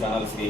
ఛానల్స్కి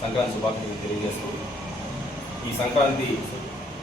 సంక్రాంతి శుభాకాంక్షలు తెలియజేస్తూ ఈ సంక్రాంతి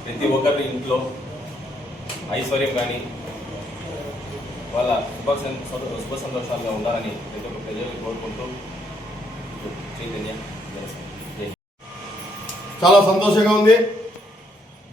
ప్రతి ఒక్కరి ఇంట్లో ఐశ్వర్యం కానీ వాళ్ళ శుభ శుభ సంతోషాలుగా ఉండాలని ప్రతి ఒక్క ప్రజలు కోరుకుంటూ చైతన్య చాలా సంతోషంగా ఉంది.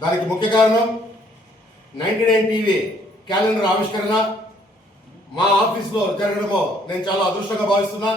దానికి ముఖ్య కారణం నైంటీ నైన్ టీవీ క్యాలెండర్ ఆవిష్కరణ మా ఆఫీస్లో జరగడమో నేను చాలా అదృష్టంగా భావిస్తున్నా.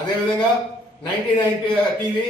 అదేవిధంగా నైన్టీ నైన్ టీవీ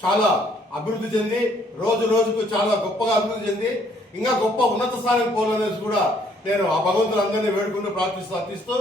చాలా అభివృద్ధి చెంది రోజు రోజుకు చాలా గొప్పగా అభివృద్ధి చెంది ఇంకా గొప్ప ఉన్నత స్థానానికి పోవాలనేసి కూడా నేను ఆ భగవంతులందరినీ వేడుకుంటూ ప్రార్థిస్తూ అర్థిస్తూ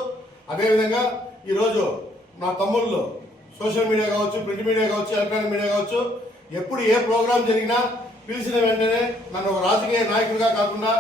అదేవిధంగా ఈరోజు నా తమ్ముళ్ళు సోషల్ మీడియా కావచ్చు ప్రింట్ మీడియా కావచ్చు ఎలక్ట్రానిక్ మీడియా కావచ్చు ఎప్పుడు ఏ ప్రోగ్రాం జరిగినా పిలిచిన వెంటనే నన్ను ఒక రాజకీయ నాయకుడిగా కాకుండా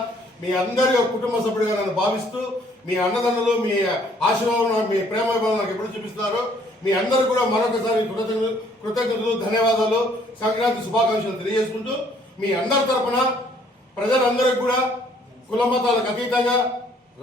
మీ అందరి ఒక కుటుంబ సభ్యుడిగా నన్ను భావిస్తూ మీ అన్నదండలు మీ ఆశీర్వాదం మీ ప్రేమ నాకు ఎప్పుడు చూపిస్తారో మీ అందరూ కూడా మరొకసారి కృతజ్ఞతలు కృతజ్ఞతలు ధన్యవాదాలు సంక్రాంతి శుభాకాంక్షలు తెలియజేసుకుంటూ మీ అందరి తరపున ప్రజలందరికీ కూడా కుల మతాలకు అతీతంగా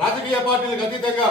రాజకీయ పార్టీలకు అతీతంగా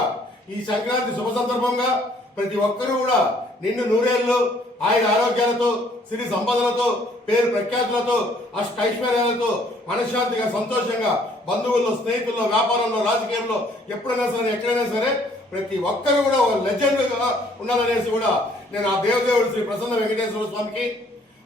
ఈ సంక్రాంతి శుభ సందర్భంగా ప్రతి ఒక్కరూ కూడా నిన్ను నూరేళ్ళు ఆయన ఆరోగ్యాలతో సిరి సంపదలతో పేరు ప్రఖ్యాతులతో అష్టైశ్వర్యాలతో మనశ్శాంతిగా సంతోషంగా బంధువుల్లో స్నేహితుల్లో వ్యాపారంలో రాజకీయంలో ఎప్పుడైనా సరే ఎక్కడైనా సరే ప్రతి ఒక్కరు కూడా ఒక లెజెండ్గా ఉండాలనేసి కూడా నేను ఆ దేవదేవుడు శ్రీ ప్రసన్న వెంకటేశ్వర స్వామికి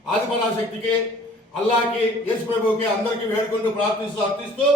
ఆదిపరాశక్తికి అల్లాకి యేసు ప్రభుకి అందరికీ వేడుకుంటూ ప్రార్థిస్తూ అర్థిస్తూ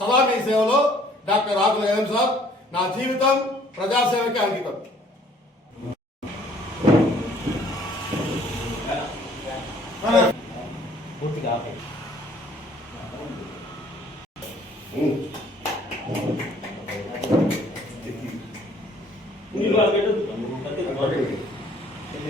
సదా మీ సేవలో డాక్టర్ రాకుల ఏం సార్ నా జీవితం ప్రజాసేవకి అంకితం. పూర్తిగా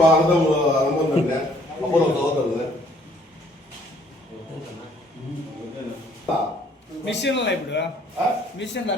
ഭാഗത്ത് അറുപത്തി അപ്പുറം തോന്നുന്നത് మిషన్లో ఇప్పుడు. మిషన్లో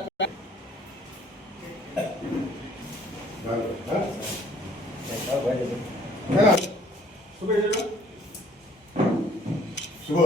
శుభ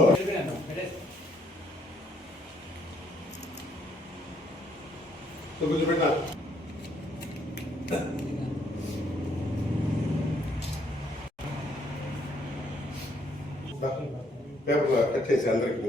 కొంచెం పెట్టినా పేపర్ కట్ చేసి అందరికి